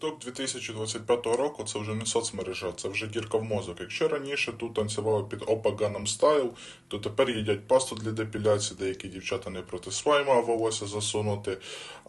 TikTok 2025 року це вже не соцмережа, це вже дірка в мозок. Якщо раніше тут танцювали під Опа Gangnam Style, то тепер їдять пасту для депіляції, деякі дівчата не проти свайма волосся засунути.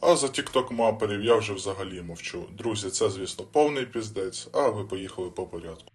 А за TikTok маперів я вже взагалі мовчу. Друзі, це звісно повний піздець, а ви поїхали по порядку.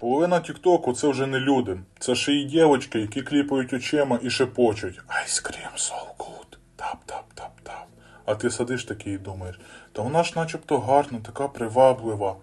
Половина Тіктоку це вже не люди. Це ще й дівчатки, які кліпають очима і шепочуть Ice cream А ти сидиш такий і думаєш, та вона ж начебто гарна, така приваблива.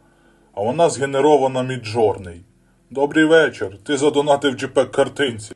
А вона згенерована міджорний. Добрий вечір. Ти задонатив JPEG картинці.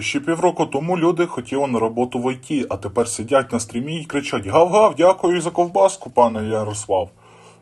Ще півроку тому люди хотіли на роботу в ІТ, а тепер сидять на стрімі і кричать Гав-гав, дякую за ковбаску, пане Ярослав.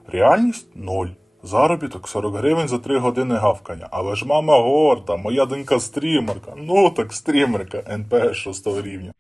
Реальність ноль. Заробіток 40 гривень за 3 години гавкання. Але ж мама горда, моя донька стрімерка. Ну так стрімерка НПС 6 рівня.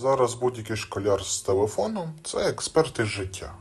Зараз будь-який школяр з телефоном це експерт із життя.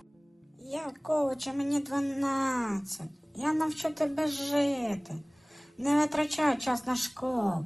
Я коуче, мені 12. Я навчу тебе жити. Не витрачай час на школу.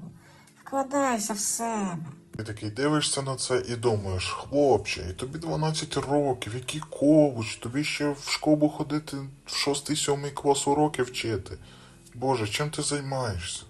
Вкладайся в себе. Ти такий дивишся на це і думаєш, хлопче, і тобі 12 років, який коуч, тобі ще в школу ходити в 6-7 клас уроки вчити. Боже, чим ти займаєшся?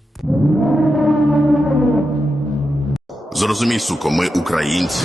Зрозумій, суко, ми українці.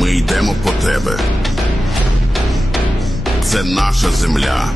Ми йдемо по тебе. Це наша земля.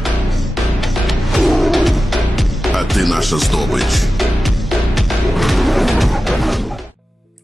А ти наша здобич.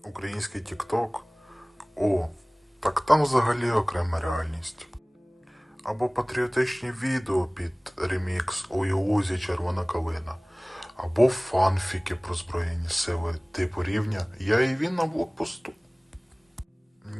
Український Тікток? О, так там взагалі окрема реальність. Або патріотичні відео під ремікс у Юлузі Червона калина. Або фанфіки про Збройні сили типу рівня Я і він на блокпосту.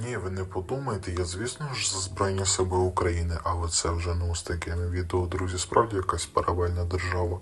Ні, ви не подумайте, я звісно ж за Збройні сили України, але це вже ну з такими відео, друзі, справді якась паралельна держава.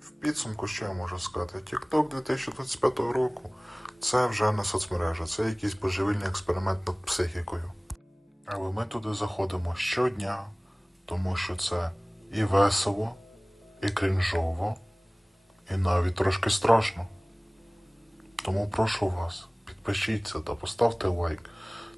В підсумку, що я можу сказати? TikTok 2025 року це вже не соцмережа, це якийсь божевільний експеримент над психікою. Але ми туди заходимо щодня, тому що це і весело, і крінжово, і навіть трошки страшно. Тому прошу вас, підпишіться та поставте лайк,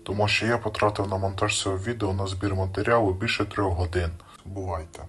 тому що я потратив на монтаж цього відео на збір матеріалу більше трьох годин. Бувайте!